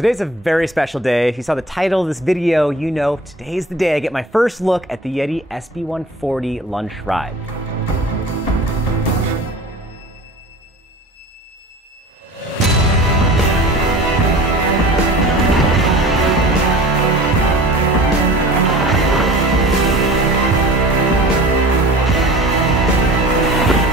Today's a very special day. If you saw the title of this video, you know today's the day I get my first look at the Yeti SB140 lunch ride.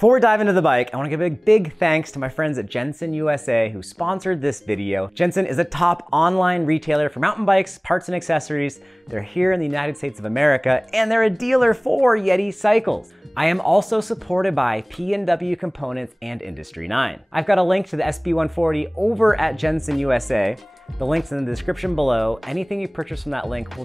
Before we dive into the bike, I wanna give a big thanks to my friends at Jenson USA who sponsored this video. Jenson is a top online retailer for mountain bikes, parts and accessories. They're here in the United States of America, and they're a dealer for Yeti cycles. I am also supported by PNW Components and Industry 9. I've got a link to the SB140 over at Jenson USA. The link's in the description below. Anything you purchase from that link will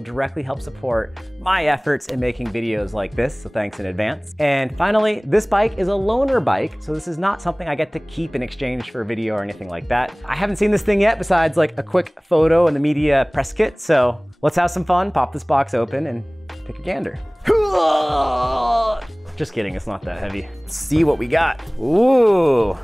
directly help support my efforts in making videos like this, so thanks in advance. And finally, this bike is a loaner bike, so this is not something I get to keep in exchange for a video or anything like that. I haven't seen this thing yet besides like a quick photo in the media press kit, so let's have some fun, pop this box open and take a gander. Just kidding, it's not that heavy. Let's see what we got. Ooh.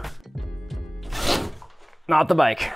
Not the bike.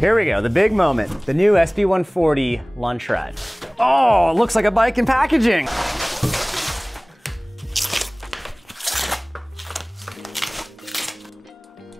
Here we go, the big moment. The new SB140 lunch ride. Oh, looks like a bike in packaging.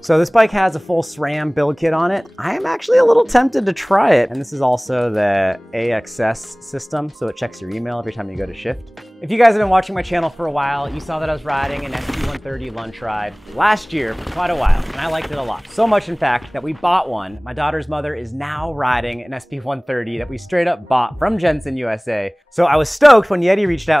So this bike has a full SRAM build kit on it. I am actually a little tempted to try it. And this is also the AXS system, so it checks your email every time you go to shift. If you guys have been watching my channel for a while, you saw that I was riding an SB130 lunch ride last year for quite a while, and I liked it a lot. So much, in fact, that we bought one. My daughter's mother is now riding an SB130 that we straight up bought from Jenson USA. So I was stoked when Yeti reached out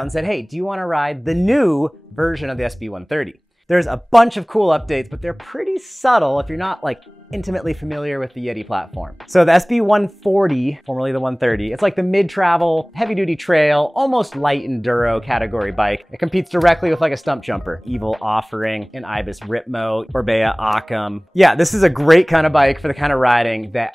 and said, hey, do you wanna ride the new version of the SB130? There's a bunch of cool updates, but they're pretty subtle if you're not like intimately familiar with the Yeti platform. So the SB140, formerly the 130, it's like the mid-travel, heavy-duty trail, almost light enduro category bike. It competes directly with like a Stumpjumper. Evil offering, an Ibis Ripmo, Orbea Occam. Yeah, this is a great kind of bike for the kind of riding that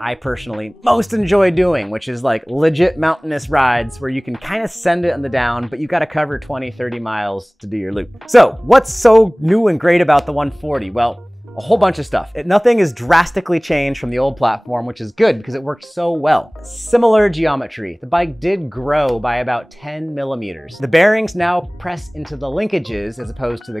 I personally most enjoy doing, which is like legit mountainous rides where you can kind of send it on the down, but you gotta cover 20, 30 miles to do your loop. So what's so new and great about the 140? Well, a whole bunch of stuff. It, nothing is drastically changed from the old platform, which is good because it worked so well. Similar geometry. The bike did grow by about 10 millimeters. The bearings now press into the linkages as opposed to the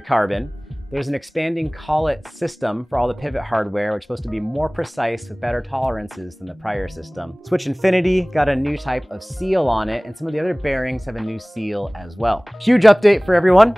carbon. There's an expanding collet system for all the pivot hardware, which is supposed to be more precise with better tolerances than the prior system. Switch Infinity got a new type of seal on it, and some of the other bearings have a new seal as well. Huge update for everyone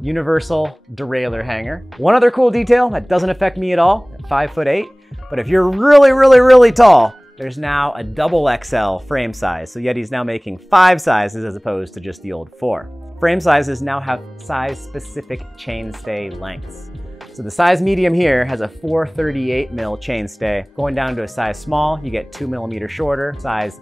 universal derailleur hanger. One other cool detail that doesn't affect me at all, at five foot eight, but if you're really, really, really tall, there's now a double XL frame size. So Yeti's now making five sizes as opposed to just the old four. Frame sizes now have size specific chainstay lengths. So the size medium here has a 438 mil chainstay. Going down to a size small, you get two millimeters shorter. Size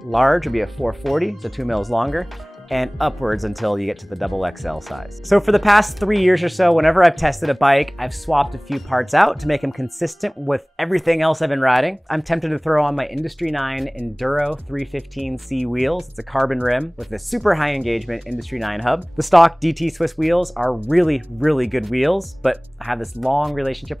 large would be a 440, so two mils longer and upwards until you get to the double XL size. So for the past three years or so, whenever I've tested a bike, I've swapped a few parts out to make them consistent with everything else I've been riding. I'm tempted to throw on my Industry 9 Enduro 315C wheels. It's a carbon rim with a super high engagement Industry 9 hub. The stock DT Swiss wheels are really, really good wheels, but I have this long relationship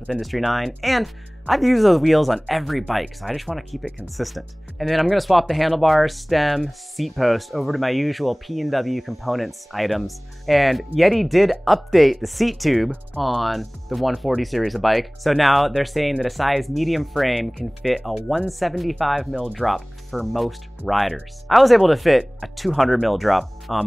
with Industry 9 and I've used those wheels on every bike, so I just wanna keep it consistent. And then I'm gonna swap the handlebars, stem, seat post over to my usual PNW components items. And Yeti did update the seat tube on the 140 series of bike. So now they're saying that a size medium frame can fit a 175 mil drop for most riders. I was able to fit a 200 mil drop on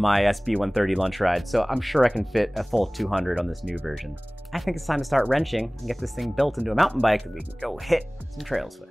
my SB130 lunch ride, so I'm sure I can fit a full 200 on this new version. I think it's time to start wrenching and get this thing built into a mountain bike that we can go hit some trails with.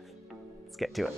Let's get to it.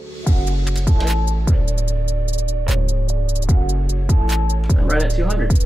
I'm right at 200.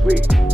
Sweet.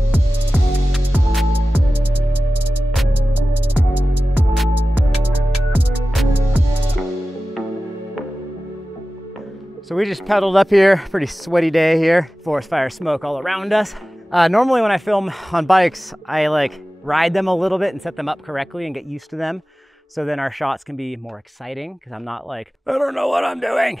So we just pedaled up here, pretty sweaty day here, forest fire smoke all around us. Uh, normally when I film on bikes, I like ride them a little bit and set them up correctly and get used to them. So then our shots can be more exciting because I'm not like, I don't know what I'm doing.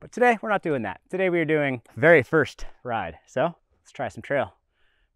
But today we're not doing that. Today we are doing very first ride. So let's try some trail.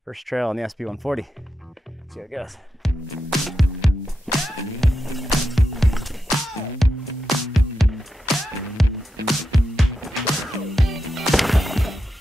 First trail on the SB140. See how it goes.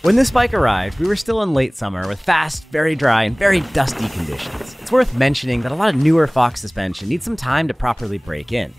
When this bike arrived, we were still in late summer with fast, very dry, and very dusty conditions. It's worth mentioning that a lot of newer Fox suspension needs some time to properly break in.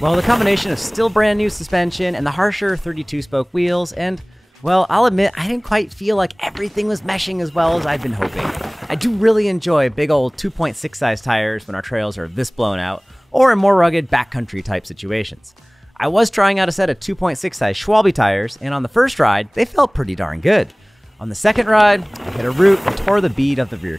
Well, the combination of still brand new suspension and the harsher 32 spoke wheels, and, well, I'll admit I didn't quite feel like everything was meshing as well as I'd been hoping. I do really enjoy big old 2.6 size tires when our trails are this blown out, or in more rugged backcountry type situations. I was trying out a set of 2.6 size Schwalbe tires, and on the first ride, they felt pretty darn good. On the second ride, I hit a root and tore the bead of the rear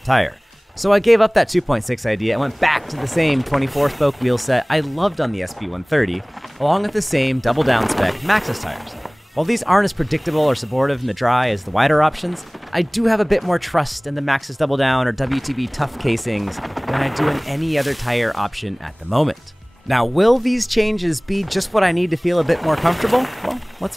tire. So I gave up that 2.6 idea and went back to the same 24 spoke wheel set I loved on the SB130, along with the same double down spec Maxxis tires. While these aren't as predictable or supportive in the dry as the wider options, I do have a bit more trust in the Maxxis double down or WTB tough casings than I do in any other tire option at the moment. Now, will these changes be just what I need to feel a bit more comfortable? Well, let's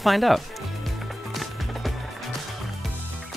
find out.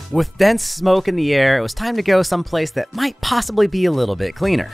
With dense smoke in the air, it was time to go someplace that might possibly be a little bit cleaner.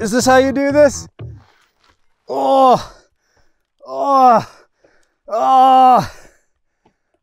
Is this how you do this? Oh, oh, oh.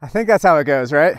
I think that's how it goes, right?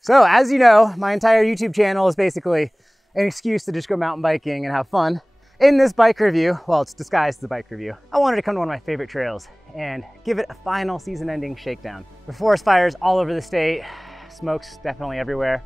So, as you know, my entire YouTube channel is basically an excuse to just go mountain biking and have fun. In this bike review, well, it's disguised as a bike review, I wanted to come to one of my favorite trails and give it a final season-ending shakedown. With forest fires all over the state, smoke's definitely everywhere.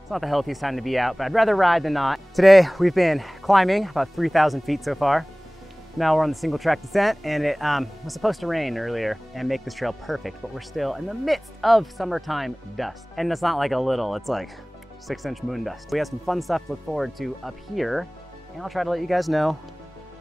It's not the healthiest time to be out, but I'd rather ride than not. Today, we've been climbing about 3,000 feet so far. Now we're on the single track descent and it um, was supposed to rain earlier and make this trail perfect, but we're still in the midst of summertime dust. And it's not like a little, it's like six inch moon dust. We have some fun stuff to look forward to up here and I'll try to let you guys know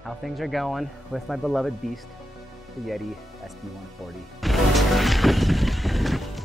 how things are going with my beloved beast, the Yeti SB140.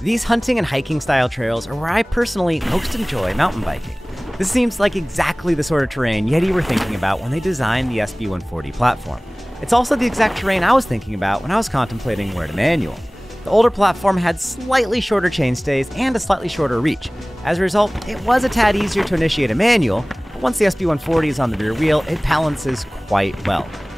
These hunting and hiking style trails are where I personally most enjoy mountain biking. This seems like exactly the sort of terrain Yeti were thinking about when they designed the SB140 platform. It's also the exact terrain I was thinking about when I was contemplating where to manual. The older platform had slightly shorter chainstays and a slightly shorter reach. As a result, it was a tad easier to initiate a manual, once the SB140 is on the rear wheel, it balances quite well.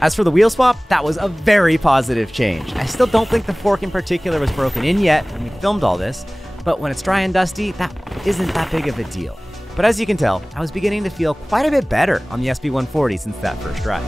As for the wheel swap, that was a very positive change. I still don't think the fork in particular was broken in yet when we filmed all this, but when it's dry and dusty, that isn't that big of a deal. But as you can tell, I was beginning to feel quite a bit better on the SB140 since that first ride.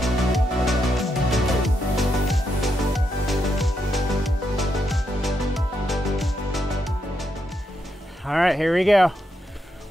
All right, here we go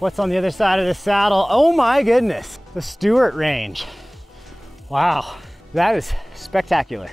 what's on the other side of the saddle. Oh my goodness, the Stuart range. Wow, that is spectacular.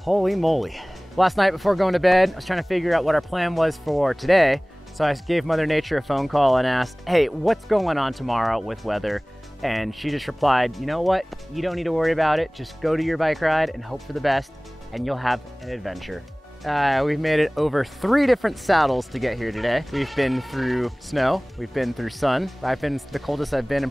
Holy moly. Last night before going to bed, I was trying to figure out what our plan was for today. So I gave Mother Nature a phone call and asked, hey, what's going on tomorrow with weather? And she just replied, you know what? You don't need to worry about it. Just go to your bike ride and hope for the best and you'll have an adventure. Uh, we've made it over three different saddles to get here today. We've been through snow, we've been through sun. I've been the coldest I've been in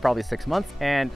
probably six months, and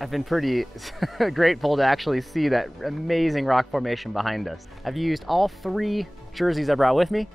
I've been pretty grateful to actually see that amazing rock formation behind us. I've used all three jerseys I brought with me.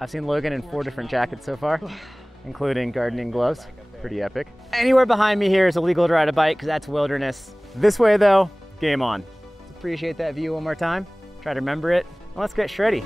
I've seen Logan in four different jackets so far, including gardening gloves. Pretty epic. Anywhere behind me here is illegal to ride a bike because that's wilderness. This way though, game on. Appreciate that view one more time. Try to remember it. and Let's get shreddy.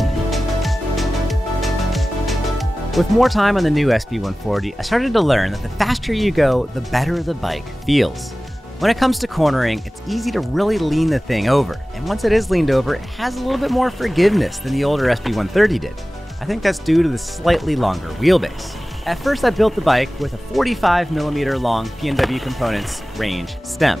With more time on the new SB140, I started to learn that the faster you go, the better the bike feels. When it comes to cornering, it's easy to really lean the thing over, and once it is leaned over, it has a little bit more forgiveness than the older SB130 did. I think that's due to the slightly longer wheelbase. At first I built the bike with a 45 millimeter long PNW Components range stem.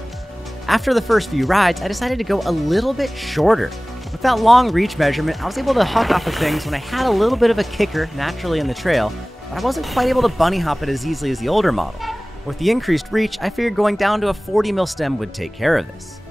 After the first few rides, I decided to go a little bit shorter. With that long reach measurement, I was able to huck off of things when I had a little bit of a kicker naturally in the trail, but I wasn't quite able to bunny hop it as easily as the older model. With the increased reach, I figured going down to a 40 mil stem would take care of this.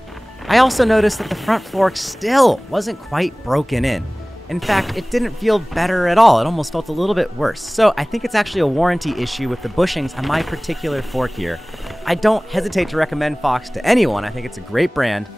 I also noticed that the front fork still wasn't quite broken in. In fact, it didn't feel better at all. It almost felt a little bit worse. So I think it's actually a warranty issue with the bushings on my particular fork here. I don't hesitate to recommend Fox to anyone. I think it's a great brand.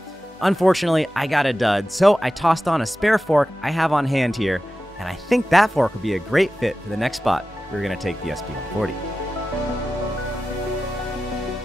Unfortunately, I got a dud, so I tossed on a spare fork I have on hand here, and I think that fork would be a great fit for the next spot we're gonna take the SB140.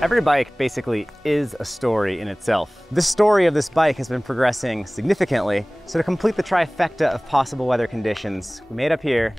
Every bike basically is a story in itself. The story of this bike has been progressing significantly, so to complete the trifecta of possible weather conditions, we made up here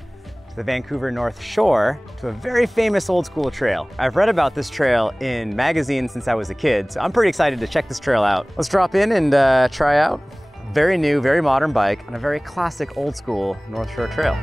to the Vancouver North Shore to a very famous old school trail. I've read about this trail in magazines since I was a kid, so I'm pretty excited to check this trail out. Let's drop in and uh, try out a very new, very modern bike on a very classic old school North Shore trail.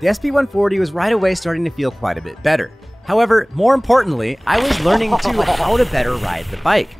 The SB140 was right away starting to feel quite a bit better. However, more importantly, I was learning to how to better ride the bike.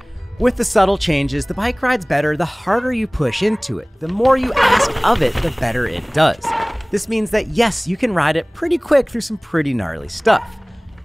With the subtle changes, the bike rides better the harder you push into it. The more you ask of it, the better it does. This means that yes, you can ride it pretty quick through some pretty gnarly stuff.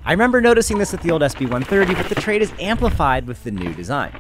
I remember noticing this with the old SB130, but the trait is amplified with the new design.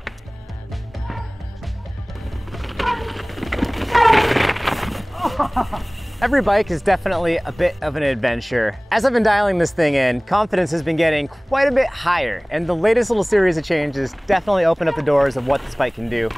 Every bike is definitely a bit of an adventure. As I've been dialing this thing in, confidence has been getting quite a bit higher, and the latest little series of changes definitely opened up the doors of what this bike can do.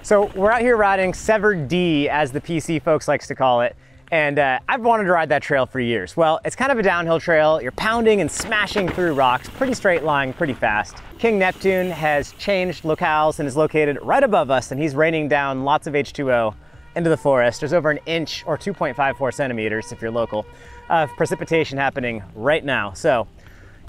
So we're out here riding Sev D, as the PC folks likes to call it, and uh, I've wanted to ride that trail for years. Well, it's kind of a downhill trail. You're pounding and smashing through rocks, pretty straight line, pretty fast. King Neptune has changed locales and is located right above us, and he's raining down lots of H2O into the forest. There's over an inch or 2.54 centimeters if you're local of precipitation happening right now. So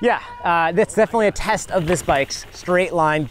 yeah, uh, that's definitely a test of this bike's straight line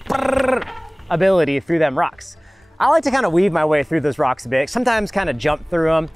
ability through them rocks. I like to kind of weave my way through those rocks a bit, sometimes kind of jump through them.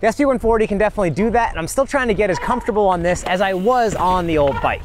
The SB140 can definitely do that, and I'm still trying to get as comfortable on this as I was on the old bike.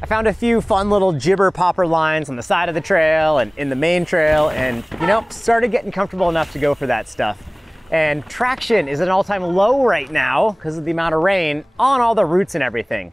I found a few fun little jibber popper lines on the side of the trail and in the main trail and, you know, started getting comfortable enough to go for that stuff. And traction is at an all-time low right now because of the amount of rain on all the roots and everything.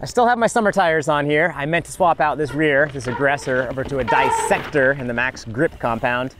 I still have my summer tires on here. I meant to swap out this rear, this aggressor, over to a dissector in the MaxxGrip compound.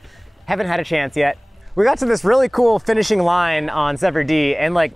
Haven't had a chance yet. We got to this really cool finishing line on Sev D and like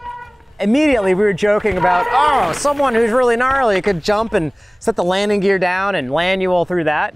immediately we were joking about, oh, someone who's really gnarly could jump and set the landing gear down and land you all through that.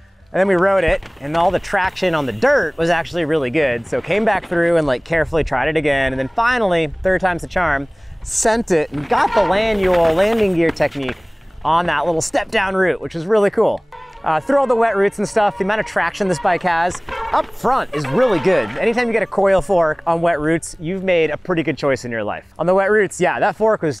And then we rode it and all the traction on the dirt was actually really good. So came back through and like carefully tried it again. And then finally, third time's the charm, sent it and got the Lannual landing gear technique on that little step down route, which was really cool. Uh, through all the wet roots and stuff, the amount of traction this bike has up front is really good. Anytime you get a coil fork on wet roots, you've made a pretty good choice in your life. On the wet roots, yeah, that fork was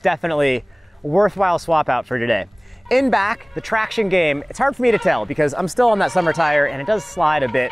definitely worthwhile swap out for today. In back, the traction game, it's hard for me to tell because I'm still on that summer tire and it does slide a bit.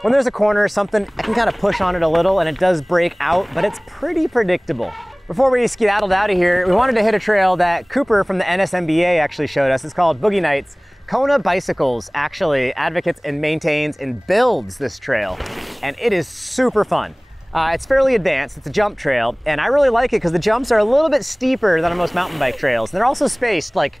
When there's a corner or something, I can kind of push on it a little and it does break out, but it's pretty predictable. Before we skedaddled out of here, we wanted to hit a trail that Cooper from the NSMBA actually showed us. It's called Boogie Nights. Kona Bicycles actually advocates and maintains and builds this trail, and it is super fun. Uh, it's fairly advanced, it's a jump trail, and I really like it because the jumps are a little bit steeper than most mountain bike trails. They're also spaced like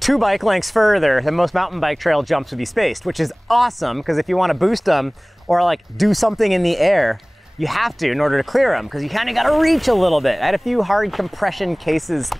two bike lengths further than most mountain bike trail jumps would be spaced, which is awesome because if you want to boost them or like do something in the air, you have to in order to clear them because you kind of got to reach a little bit. I had a few hard compression cases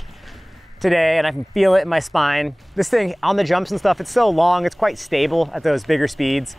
today and I can feel it in my spine. This thing on the jumps and stuff, it's so long, it's quite stable at those bigger speeds.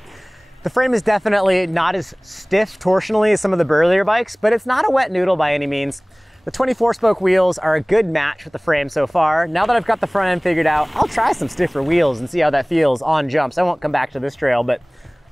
The frame is definitely not as stiff torsionally as some of the burlier bikes, but it's not a wet noodle by any means. The 24 spoke wheels are a good match with the frame so far. Now that I've got the front end figured out, I'll try some stiffer wheels and see how that feels on jumps. I won't come back to this trail, but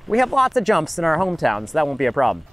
we have lots of jumps in our hometown, so that won't be a problem.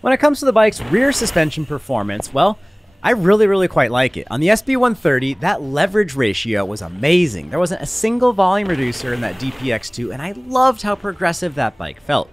When it comes to the bike's rear suspension performance, well, I really, really quite like it. On the SB130, that leverage ratio was amazing. There wasn't a single volume reducer in that DPX2, and I loved how progressive that bike felt.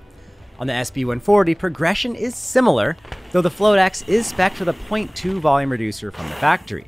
On the SB140, progression is similar, though the Float-X is spec'd with a 0.2 volume reducer from the factory.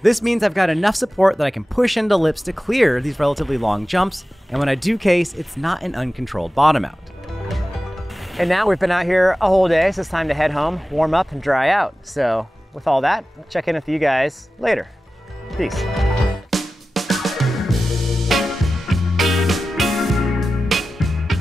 This means I've got enough support that I can push into lips to clear these relatively long jumps, and when I do case, it's not an uncontrolled bottom out. And now we've been out here a whole day, so it's time to head home, warm up, and dry out. So with all that, I'll check in with you guys later. Peace.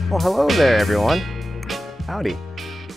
Well, hello there, everyone. Howdy.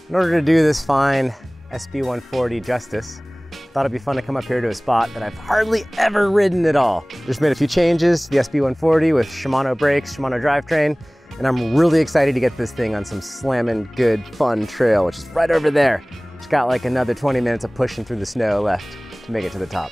In order to do this fine SB140 justice, I thought it'd be fun to come up here to a spot that I've hardly ever ridden at all. Just made a few changes to the SB140 with Shimano brakes, Shimano drivetrain, and I'm really excited to get this thing on some slamming good, fun trail, which is right over there. Just got like another 20 minutes of pushing through the snow left to make it to the top.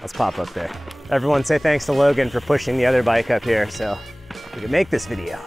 Let's pop up there. Everyone say thanks to Logan for pushing the other bike up here so we can make this video.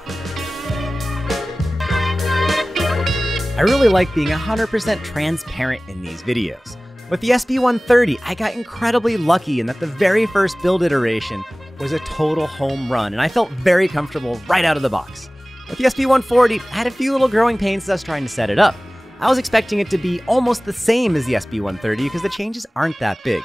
I really like being 100% transparent in these videos. With the SB130, I got incredibly lucky in that the very first build iteration was a total home run, and I felt very comfortable right out of the box. With the SB140, I had a few little growing pains as I was trying to set it up. I was expecting it to be almost the same as the SB130 because the changes aren't that big.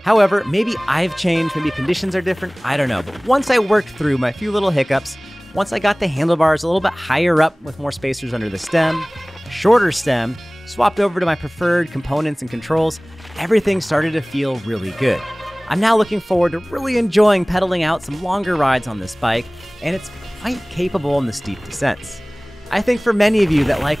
However, maybe I've changed, maybe conditions are different, I don't know. But once I worked through my few little hiccups, once I got the handlebars a little bit higher up with more spacers under the stem, shorter stem, swapped over to my preferred components and controls, everything started to feel really good. I'm now looking forward to really enjoying pedaling out some longer rides on this bike, and it's quite capable in the steep descents. I think for many of you that like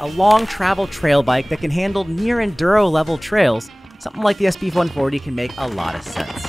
a long travel trail bike that can handle near enduro level trails, something like the SB140 can make a lot of sense.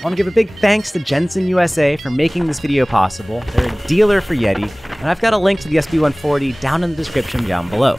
I want to give a big thanks to Jenson USA for making this video possible. They're a dealer for Yeti, and I've got a link to the SB140 down in the description down below.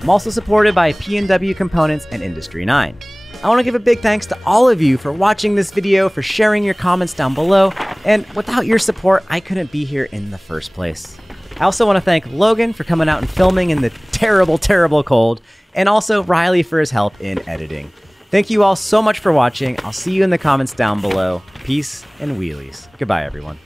I'm also supported by PNW Components and Industry 9. I want to give a big thanks to all of you for watching this video, for sharing your comments down below, and without your support, I couldn't be here in the first place. I also want to thank Logan for coming out and filming in the terrible, terrible cold, and also Riley for his help in editing. Thank you all so much for watching. I'll see you in the comments down below. Peace and wheelies. Goodbye, everyone.